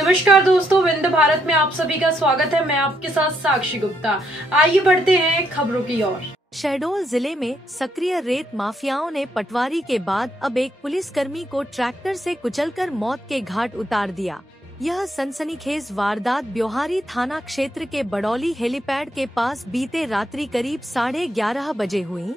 नमस्कार दोस्तों विंध्य भारत में आप सभी का स्वागत है। मैं आपके साथ साक्षी गुप्ता। आइए बढ़ते हैं खबरों की ओर। शहडोल ज़िले में सक्रिय रेत माफियाओं ने पटवारी के बाद अब एक पुलिसकर्मी को ट्रैक्टर से कुचलकर मौत के घाट उतार दिया। यह सनसनीखेज वारदात ब्योहारी थाना क्षेत्र के बडौली हेलीपैड के पास बीते रात्रि करीब साढ़े ग्यारह बजे हुई।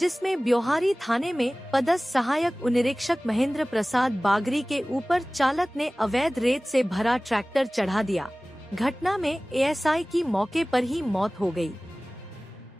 जिसमें ब्योहारी थाने में पदस्थ सहायक उनिरीक्षक महेंद्र प्रसाद बागरी के ऊपर चालक ने अवैध रेत से भरा ट्रैक्टर चढ़ा दिया। घटना में एएसआई की मौके पर ही मौत हो गई।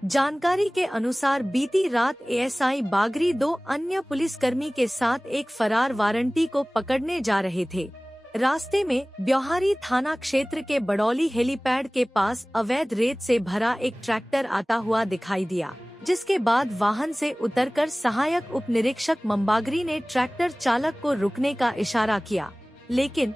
जानकारी के अनुसार बीती रात एएसआई बागरी दो अन्य पुलिसकर्मी के साथ एक फरार वारंटी को पकड़ने जा रहे थे। रास्ते में ब्योहारी थाना क्षेत्र के बडौली हेलीपैड के पास अवैध रेत से भरा एक ट्रैक्टर आता हुआ दिखाई दिया। जिसके बाद वाहन से उतरकर सहायक उप निरीक्षक मम्बागरी ने ट्रैक्टर चालक को रुकने का इशारा किया। लेकिन,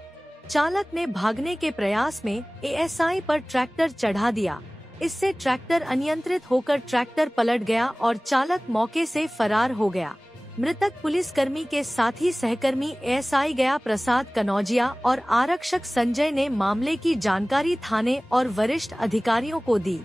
चालक ने भागने के प्रयास में एएसआई पर ट्रैक्टर चढ़ा दिया। इससे ट्रैक्टर अनियंत्रित होकर ट्रैक्टर पलट गया और चालक मौके से फरार हो गया। मृतक पुलिसकर्मी के साथी सहकर्मी एएसआई गया प्रसाद कनौजिया और आरक्षक संजय ने मामले की जानकारी थाने और वरिष्ठ अधिकारियों को दी।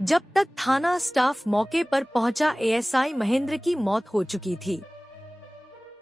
जब तक थाना स्टाफ मौके पर पहुँचा एएसआई महेंद्र की मौत हो चुकी थी।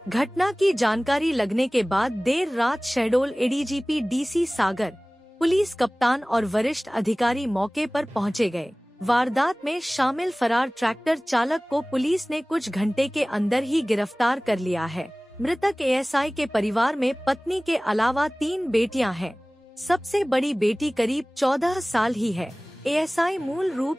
घटना की जानकारी लगने के बाद देर रात Shahdol ADGP DC Sagar, police कप्तान और वरिष्ठ अधिकारी मौके पर पहुँचे गए। वारदात में शामिल फरार ट्रैक्टर चालक को पुलिस ने कुछ घंटे के अंदर ही गिरफ़्तार कर लिया है। मृतक एएसआई के परिवार में पत्नी के अलावा तीन बेटियाँ हैं। सबसे बड़ी बेटी करीब चौदह साल ही है। एएसआई मूल रूप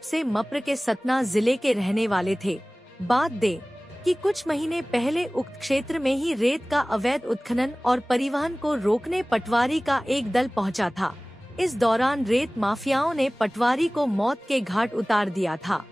से मप्र के सतना ज़िले के रहने वाले थे। बात दे कि कुछ महीने पहले उक्त क्षेत्र में ही रेत का अवैध उत्खनन और परिवहन को रोकने पटवारी का एक दल पहुँचा था। इस दौरान रेत माफियाओं ने पटवारी को मौत के घाट उतार दिया था।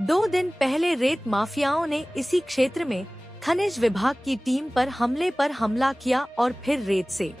दो दिन पहले रेत माफियाओं ने इसी क्षेत्र में खनिज विभाग की टीम पर हमले पर हमला किया और फिर रेत से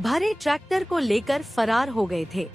भरे ट्रैक्टर को लेकर फरार हो गए थे।